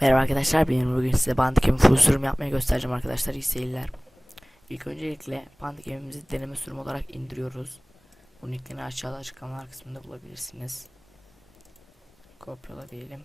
Merhaba arkadaşlar benim bugün size Bandicam'in full sürüm yapmayı göstereceğim arkadaşlar iyi seyirler. İlk öncelikle Bandicam'imizi deneme sürüm olarak indiriyoruz. Bu linkini aşağıda açıklamalar kısmında bulabilirsiniz. Kopyala diyelim.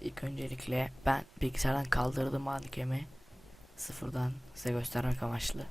İlk öncelikle ben bilgisayardan kaldırdım Bandicam'i sıfırdan size göstermek amaçlı.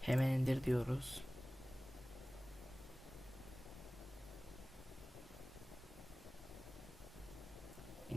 Hemen indir diyoruz.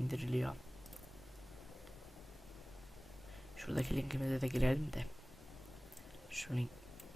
İndiriliyor. Şuradaki linkimize de girelim de. Şu link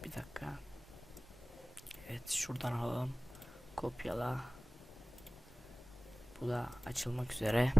bir dakika. Evet şuradan alalım. Kopyala. Bu da açılmak üzere.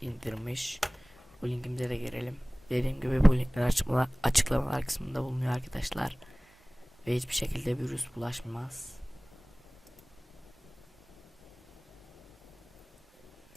İndirmiş. Bu linkimize de girelim. Dediğim gibi bu linkler açıklamalar, açıklamalar kısmında bulunuyor arkadaşlar. Ve hiçbir şekilde virüs bulaşmaz.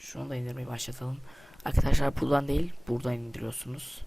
Şunu da indirmeyi başlatalım. Arkadaşlar buradan değil buradan indiriyorsunuz.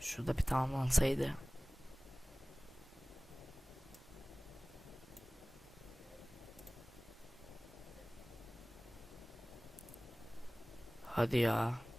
Şurada bir tamamlansaydı. Hadi ya.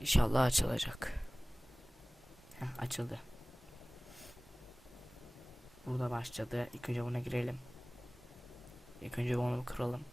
İnşallah açılacak. Heh, açıldı. Burada başladı. İlk önce buna girelim. İlk önce bunu kıralım.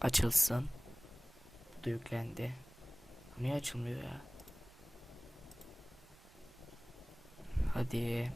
Açılsın. Bu da yüklendi. Niye açılmıyor ya? Hadi.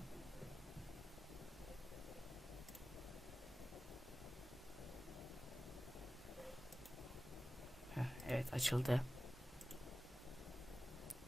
Heh, evet açıldı.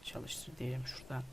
Çalıştır diyelim şuradan.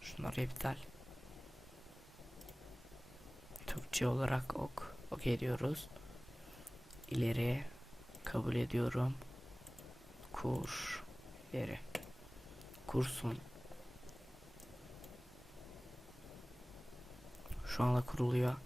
Şunları iptal. Türkçe olarak ok. Ok diyoruz. İleri kabul ediyorum. Kur ileri. Kursun. Şu anda kuruluyor.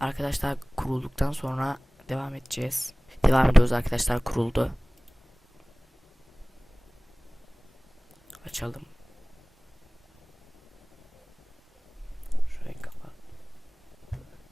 Arkadaşlar kurulduktan sonra devam edeceğiz. Devam ediyoruz arkadaşlar kuruldu. Açalım. Şurayı kapat.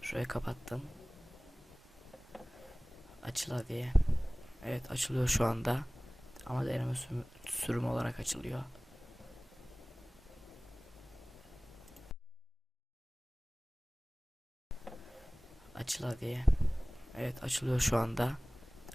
Şurayı kapattım. Açıla diye. Evet açılıyor şu anda. Ama deneme sürüm, olarak açılıyor. Açıla diye. Evet açılıyor şu anda.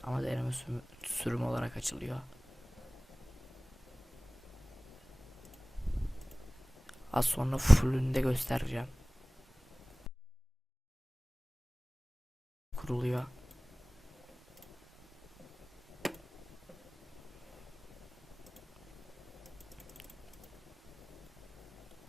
Ama deneme sürüm, sürüm olarak açılıyor. Az sonra fullünü de göstereceğim. Kuruluyor.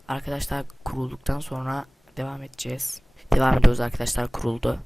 Arkadaşlar kurulduktan sonra devam edeceğiz. Devam ediyoruz arkadaşlar kuruldu.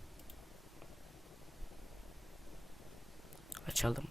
Açalım.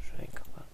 Şurayı kapat.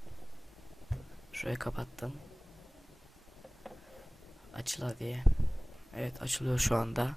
Şurayı kapattım. Açıla diye. Evet açılıyor şu anda.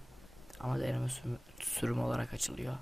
Ama deneme sürüm, olarak açılıyor.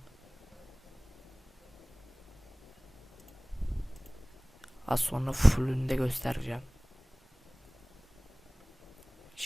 Az sonra fullünü de göstereceğim.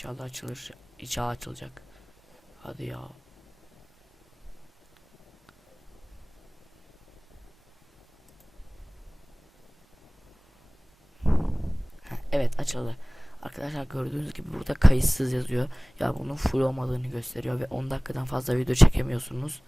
İnşallah açılır. İnşallah açılacak. Hadi ya. Evet açıldı. Arkadaşlar gördüğünüz gibi burada kayıtsız yazıyor. Ya bunun full olmadığını gösteriyor ve 10 dakikadan fazla video çekemiyorsunuz.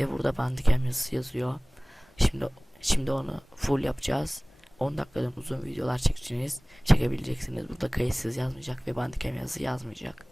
Ve burada bandicam yazısı yazıyor. Şimdi şimdi onu full yapacağız. 10 dakikadan uzun videolar çekeceğiniz, çekebileceksiniz. Burada kayıtsız yazmayacak ve bandicam yazısı yazmayacak.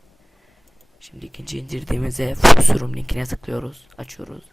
Şimdi ikinci indirdiğimizde sürüm linkine tıklıyoruz, açıyoruz.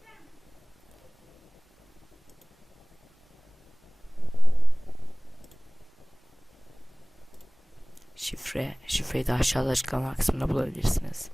Şifre, şifreyi de aşağıda açıklama kısmında bulabilirsiniz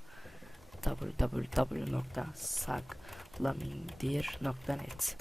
www.saklamindir.net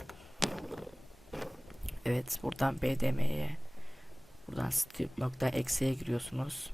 Evet buradan BDM'ye buradan strip.exe'ye giriyorsunuz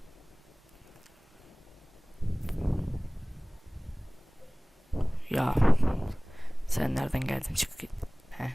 Ya sen nereden geldin çık git. Heh.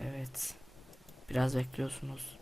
Evet. Biraz bekliyorsunuz.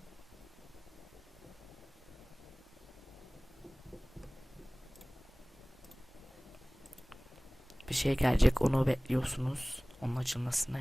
Bir şey gelecek onu bekliyorsunuz. Onun açılmasını.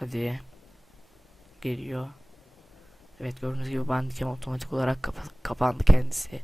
Hadi. Geliyor. Evet gördüğünüz gibi Bandicam otomatik olarak kapa- kapandı kendisi.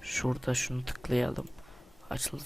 Şurada şunu tıklayalım. Açıl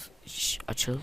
açıl.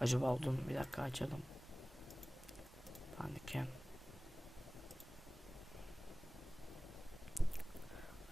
Acaba oldu mu? Bir dakika açalım. Bandicam.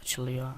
Açılıyor.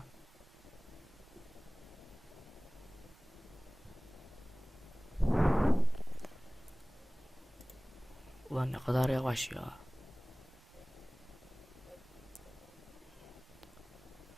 Ulan ne kadar yavaş ya.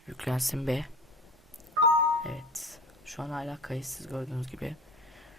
Yüklensin be. Evet. Şu an hala kayıtsız gördüğünüz gibi.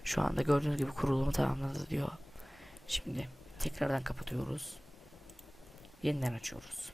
Şu anda gördüğünüz gibi kurulumu tamamladı diyor. Şimdi tekrardan kapatıyoruz. Yeniden açıyoruz.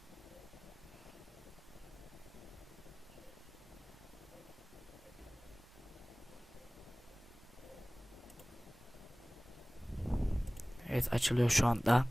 Evet açılıyor şu anda.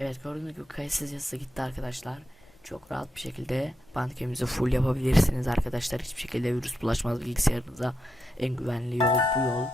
Evet gördüğünüz gibi kayıtsız yazısı gitti arkadaşlar. Çok rahat bir şekilde bandikemizi full yapabilirsiniz arkadaşlar. Hiçbir şekilde virüs bulaşmaz bilgisayarınıza. En güvenli yol bu yol.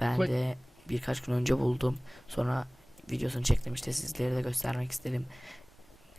Ben de birkaç gün önce buldum. Sonra videosunu çektim işte sizlere de göstermek istedim.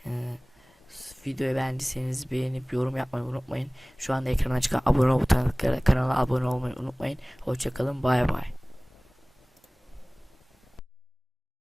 Ee, videoyu beğendiyseniz beğenip yorum yapmayı unutmayın. Şu anda ekrana çıkan abone butonuna kanala abone olmayı unutmayın. Hoşçakalın bay bay.